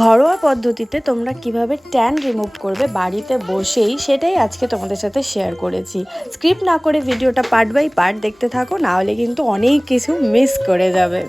ঘরোয়া পদ্ধতিতে তোমরা কীভাবে ট্যান রিমুভ করবে বাড়িতে বসেই সেটাই আজকে তোমাদের সাথে শেয়ার করেছি। স্ক্রিপ্ট না করে ভিডিওটা পার্ট বাই পার্ট দেখতে থাকো না হলে কিন্তু অনেক কিছু মিস করে যাবে।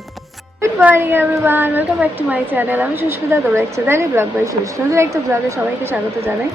Good morning everyone welcome back to my channel আমি সুস্মিতা তোমরা একটা চ্যানেলে ব্লগ বাই সুস্মিতা একটা ব্লগে সবাইকে স্বাগত জানাই।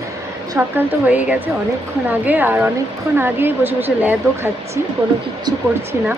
সকাল তো হয়েই গেছে অনেকক্ষণ আগে আর অনেকক্ষণ আগেই বসে বসে ল্যাদও খাচ্ছি কোনো কিচ্ছু করছি না।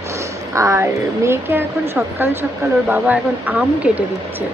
আর মেয়েকে এখন সকাল সকাল ওর বাবা এখন আম কেটে দিচ্ছে।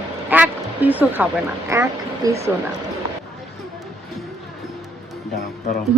এক পিসও খাবে না এক পিসও না।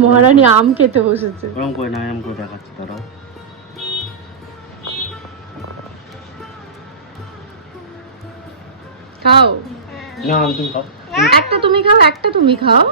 মহারানী আম খেতে বসেছে। ওরম করে না এরম করে দেখাচ্ছি দাঁড়াও। খাও? না তুমি খাও। একটা তুমি খাও একটা তুমি খাও।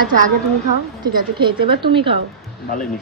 আচ্ছা আগে তুমি খাও। ঠিক আছে খেয়েছে। এবার তুমি খাও।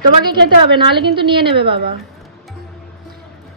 তোমাকে খেতে হবে নাহলে কিন্তু নিয়ে নেবে বাবা।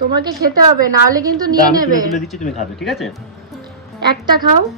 তোমাকে খেতে হবে নাহলে কিন্তু নিয়ে নেবে। তুমি খাবে ঠিক আছে? একটা খাও।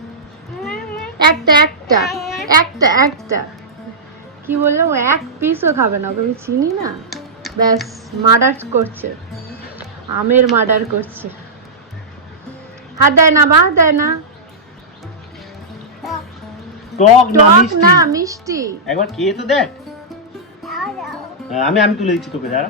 একটা একটা একটা একটা। কি বলল ও এক পিসও খাবে না ওকে আমি চিনি না। ব্যাস মার্ডার করছে। আমের মার্ডার করছে। হাত দেয় না বা দেয় না। টক না মিষ্টি? একবার তো দেখ। হ্যাঁ, আমি আমি তুলে দিচ্ছি তোকে দাঁড়া।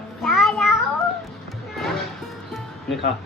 খা।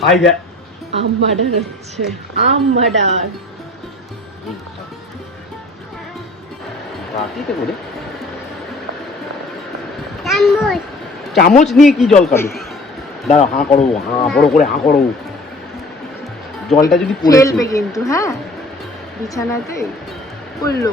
খাই দে আম মার্ডার হচ্ছে। আম মার্ডার রাতিতে করে। চামচ। নিয়ে কি জল খাবে? দাঁড়া হাঁ করো হাঁ বড় করে হাঁ করো। জলটা যদি পড়েছে। ফেলবে কিন্তু হ্যাঁ? বিছানাতে পড়ল।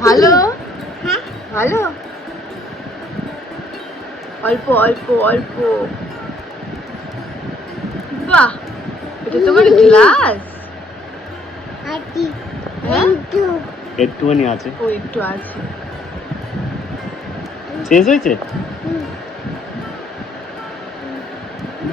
ভালো? ভালো? অল্প অল্প অল্প। বাহ এটা তোমার গ্লাস হ্যাঁ? একটুখানি আছে। ও একটু আছে। শেষ হয়েছে?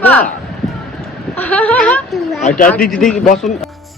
বাহ।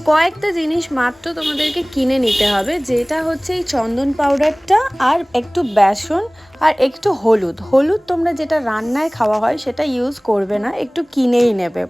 কয়েকটা জিনিস মাত্র তোমাদেরকে কিনে নিতে হবে যেটা হচ্ছে এই চন্দন পাউডারটা আর একটু বেসন আর একটু হলুদ। হলুদ তোমরা যেটা রান্নায় খাওয়া হয় সেটা ইউজ করবে না, একটু কিনেই নেবে।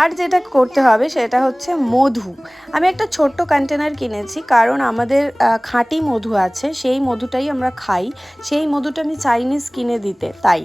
আর যেটা করতে হবে সেটা হচ্ছে মধু। আমি একটা ছোট্ট কন্টেনার কিনেছি, কারণ আমাদের খাঁটি মধু আছে, সেই মধুটাই আমরা খাই। সেই মধুটা আমি চাইনিজ কিনে দিতে, তাই।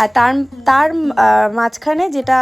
আর তার তার মাঝখানে যেটা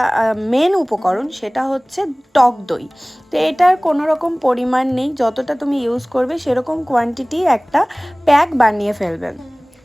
মেন উপকরণ সেটা হচ্ছে টক দই। তো এটার কোনো রকম পরিমাণ নেই, যতটা তুমি ইউজ করবে সেরকম কোয়ান্টিটি একটা প্যাক বানিয়ে ফেলবে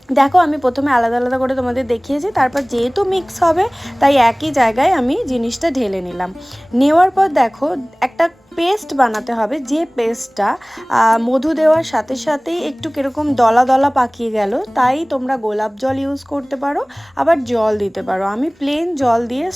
দেখো, আমি প্রথমে আলাদা আলাদা করে তোমাদের দেখিয়েছি, তারপর যেহেতু মিক্স হবে, তাই একই জায়গায় আমি জিনিসটা ঢেলে নিলাম। নেওয়ার পর দেখো, একটা পেস্ট বানাতে হবে, যে পেস্টটা মধু দেওয়ার সাথে সাথেই একটু কীরকম দলা দলা পাকিয়ে গেল, তাই তোমরা গোলাপ জল ইউজ করতে পারো, আবার জল দিতে পারো। আমি প্লেন জল দিয়ে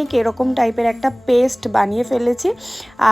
ঠিক এরকম টাইপের একটা পেস্ট বানিয়ে ফেলেছি।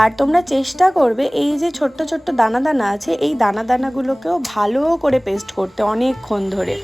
আর তোমরা চেষ্টা করবে এই যে ছোট্ট ছোট্ট দানা দানা আছে, এই দানা দানাগুলোকেও ভালো করে পেস্ট করতে অনেকক্ষণ ধরে।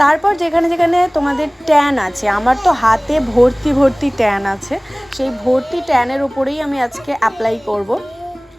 তারপর যেখানে যেখানে তোমাদের ট্যান আছে, আমার তো হাতে ভর্তি ভর্তি ট্যান আছে, সেই ভর্তি ট্যানের উপরেই আমি আজকে অ্যাপ্লাই করব।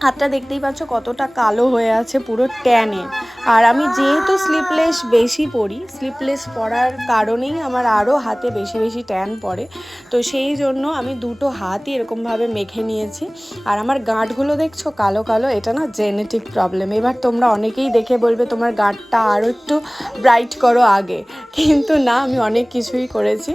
হাতটা দেখতেই পাচ্ছ কতটা কালো হয়ে আছে পুরো ট্যানে। আর আমি যেহেতু স্লিপলেস বেশি পরি স্লিপলেস পরার কারণেই আমার আরও হাতে বেশি বেশি ট্যান পড়ে। তো সেই জন্য আমি দুটো হাতই এরকমভাবে মেখে নিয়েছি। আর আমার গাঁটগুলো দেখছ কালো কালো, এটা না জেনেটিক প্রবলেম এবার তোমরা অনেকেই দেখে বলবে, তোমার গাঁটটা আরও একটু ব্রাইট করো আগে। কিন্তু না, আমি অনেক কিছুই করেছি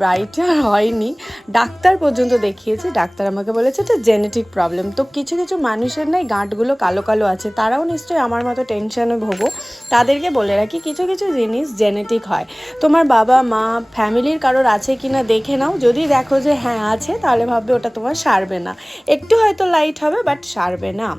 ব্রাইট আর হয়নি। ডাক্তার পর্যন্ত দেখিয়েছি, ডাক্তার আমাকে বলেছে এটা জেনেটিক প্রবলেম তো কিছু কিছু মানুষের নাই গাঁটগুলো কালো কালো আছে, তারাও নিশ্চয়ই আমার মতো টেনশনে ভোগো। তাদেরকে বলে রাখি, কিছু কিছু জিনিস জেনেটিক হয়। তোমার বাবা, মা ফ্যামিলির কারোর আছে কি না দেখে নাও। যদি দেখো যে হ্যাঁ আছে, তাহলে ভাববে ওটা তোমার সারবে না। একটু হয়তো লাইট হবে বাট সারবে না।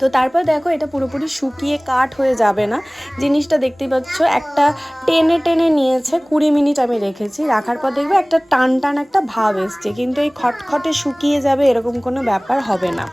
তো তারপর দেখো, এটা পুরোপুরি শুকিয়ে কাঠ হয়ে যাবে না। জিনিসটা দেখতেই পাচ্ছ, একটা টেনে টেনে নিয়েছে, কুড়ি মিনিট আমি রেখেছি। রাখার পর দেখবে একটা টান টান একটা ভাব এসছে, কিন্তু এই খটখটে শুকিয়ে যাবে এরকম কোনো ব্যাপার হবে না।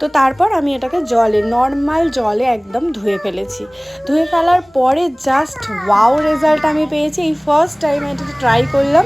তো তারপর আমি এটাকে জলে নর্মাল জলে একদম ধুয়ে ফেলেছি। ধুয়ে ফেলার পরে জাস্ট ওয়াও রেজাল্ট আমি পেয়েছি। এই ফার্স্ট টাইম এটা ট্রাই করলাম।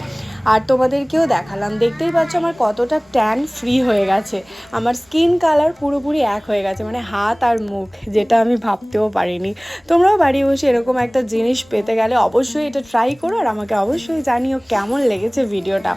আর তোমাদেরকেও দেখালাম। দেখতেই পাচ্ছ আমার কতটা ট্যান ফ্রি হয়ে গেছে। আমার স্কিন কালার পুরোপুরি এক হয়ে গেছে মানে হাত আর মুখ, যেটা আমি ভাবতেও পারিনি। তোমরাও বাড়ি বসে এরকম একটা জিনিস পেতে গেলে অবশ্যই এটা ট্রাই করো আর আমাকে অবশ্যই জানিও কেমন লেগেছে ভিডিওটা।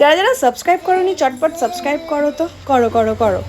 যারা যারা সাবস্ক্রাইব করোনি, চটপট সাবস্ক্রাইব করো তো, করো করো করো।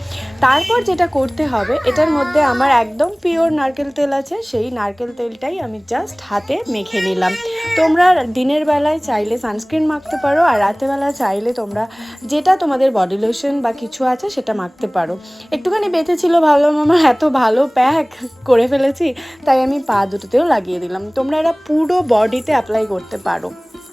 তারপর যেটা করতে হবে, এটার মধ্যে আমার একদম পিওর নারকেল তেল আছে, সেই নারকেল তেলটাই আমি জাস্ট হাতে মেখে নিলাম। তোমরা দিনের বেলায় চাইলে সানস্ক্রিন মাখতে পারো। আর রাতেরবেলা চাইলে তোমরা যেটা তোমাদের বডি লোশন বা কিছু আছে সেটা মাখতে পারো। একটুখানি বেঁচে ছিল ভালো আমার এত ভালো প্যাক করে ফেলেছি, তাই আমি পা দুটোতেও লাগিয়ে দিলাম। তোমরা এরা পুরো বডিতে অ্যাপ্লাই করতে পারো।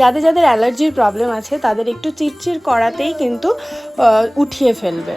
যাদের যাদের অ্যালার্জির প্রবলেম আছে, তাদের একটু চিরচির করাতেই কিন্তু উঠিয়ে ফেলবে।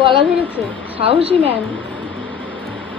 গলা ধরেছে সাহসী ম্যাম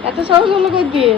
এত সাহস হলো দিয়ে।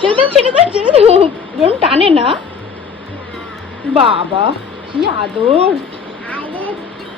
ছেড়ে দাও ছেড়ে দাও ছেড়ে দাও ওরম টানে না। বাবা, কি আদর।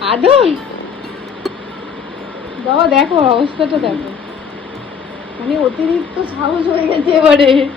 আদর? বাবা, দেখো, অবস্থাটা দেখো। মানে অতিরিক্ত সাহস হয়ে গেছে এবারে।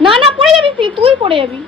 না না, পড়ে যাবি তুই তুই পড়ে যাবি।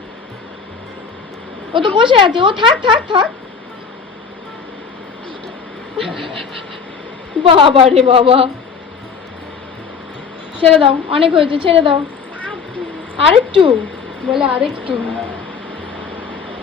ও তো বসে আছে, ও থাক থাক থাক। বাবা রে বাবা। ছেড়ে দাও অনেক হয়েছে ছেড়ে দাও। আরেকটু বলে আরেকটু।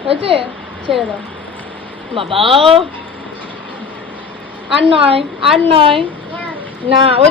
হয়েছে? ছেড়ে দাও। বাবা। আর নয় আর নয়। না ও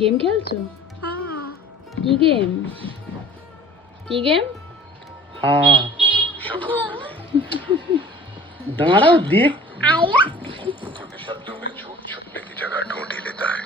গেম খেলছো? কি গেম? কি গেম? হ্যাঁ। দাঁড়াও দেখ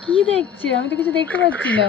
কি দেখছে? আমি তো কিছু দেখতে পাচ্ছি না।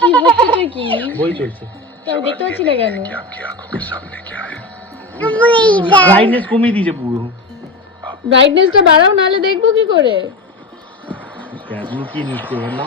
কি হচ্ছে কি? বই চলছে। তাও দেখতে পাচ্ছি না কেন? ব্রাইটনেস কমিয়ে দিয়েছে পুরো। ব্রাইটনেসটা বাড়াও নাহলে দেখব কি করে? ক্যাবলু নিচ্ছে বলো?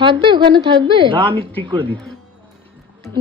থাকবে? ওখানে থাকবে? না আমি ঠিক করে দিই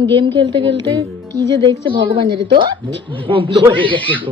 গেম খেলতে খেলতে? কি যে দেখছে ভগবান জানে তো? বন্ধ হয়ে গেছে তো।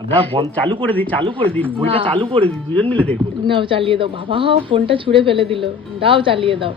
আমরা চালু করে দিই চালু করে দিই বইটা চালু করে দিই দুজন মিলে দেখব। নাও চালিয়ে দাও। বাবা ফোনটা ছুঁড়ে ফেলে দিল। দাও চালিয়ে দাও।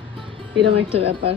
এরকম একটা ব্যাপার।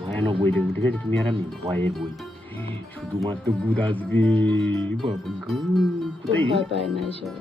ভয়ানক বই দেখব ঠিক আছে তুমি আর আমি ভয়ের বই। শুধুমাত্র ভূত আসবে বাবা গো কোথায়? পায় না এসব।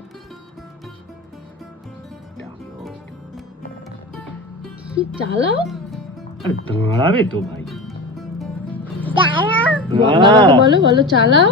কি চালাও? আরে দাঁড়াবে তো ভাই বলো বলো চালাও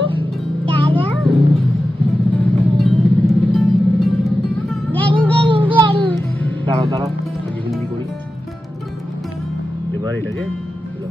দাঁড়াও দাঁড়াও করি এবার এটাকে লো।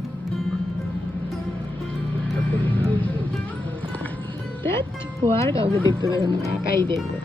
ধ্যাৎ, ও আর কাউকে দেখতে দেবে না একাই দেখবে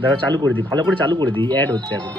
দাঁড়াও চালু করে দিই ভালো করে চালু করে দিই অ্যাড হচ্ছে এখন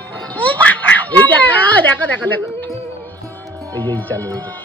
এই দেখো দেখো দেখো দেখো এই এই চালু থাক।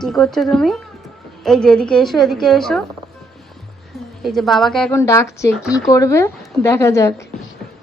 কি করছ তুমি? এই যে এদিকে এসো এদিকে এসো। এই যে বাবাকে এখন ডাকছে, কি করবে? দেখা যাক।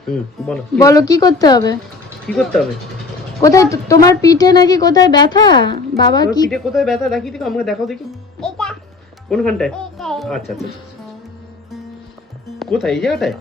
হুম বলো। বলো কি করতে হবে? কি করতে হবে? কোথায় তো- তোমার পিঠে নাকি কোথায় ব্যথা? বাবা কি পিঠে কোথায় ব্যথা? দেখি দেখো আমাকে দেখাও দেখি। কোনখানটায়? আচ্ছা আচ্ছা আচ্ছা। কোথায়? এই জায়গাটায়?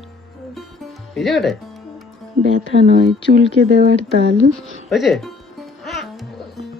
এই জায়গাটায়? ব্যথা নয় চুলকে দেওয়ার তাল। হয়েছে?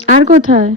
আর কোথায়?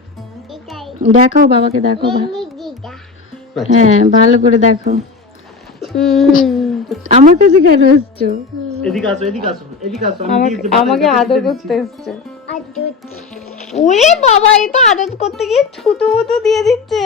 দেখাও বাবাকে দেখো আচ্ছা হ্যাঁ ভালো করে দেখো আমার কাছে কেন এসছো? এদিকে আসো এদিকে আসো এদিকে আসো আমি আমাকে আদর করতে। এসছে। ওরে বাবা এই তো আদর করতে গিয়ে থুতু মুতু দিয়ে দিচ্ছে।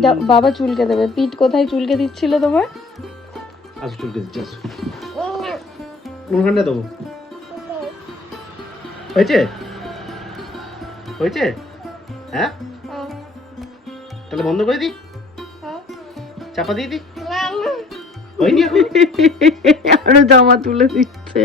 যা- বাবা চুলকে দেবে। পিঠ কোথায় চুলকে দিচ্ছিল তোমার? আসো চলকে দিচ্ছি আসো। কোনখানটা দেবো হয়েছে? হয়েছে? হ্যাঁ। তাহলে বন্ধ করে দিই? চাপা দিয়ে হয়নি এখন। আরও জামা তুলে দিচ্ছে।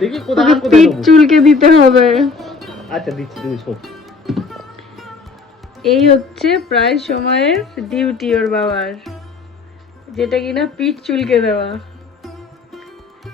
দেখি কোথায় কোথায় চুলকে দিতে হবে। আচ্ছা দিচ্ছি তুমি শোন। এই হচ্ছে প্রায় সময়ের ডিউটি ওর বাবার। যেটা কিনা পিঠ চুলকে দেওয়া।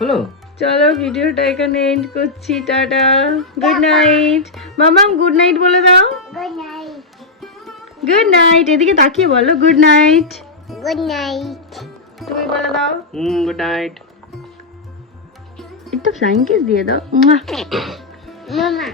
হলো? চলো ভিডিওটা এখানে এন্ড করছি। টাটা। গুড নাইট মামাম গুড নাইট বলে দাও। গুড নাইট এদিকে তাকিয়ে বলো গুড নাইট গুড নাইট তুমি বলে দাও। হুম গুড নাইট একটু ফ্লাইং কিস দিয়ে দাও। মামা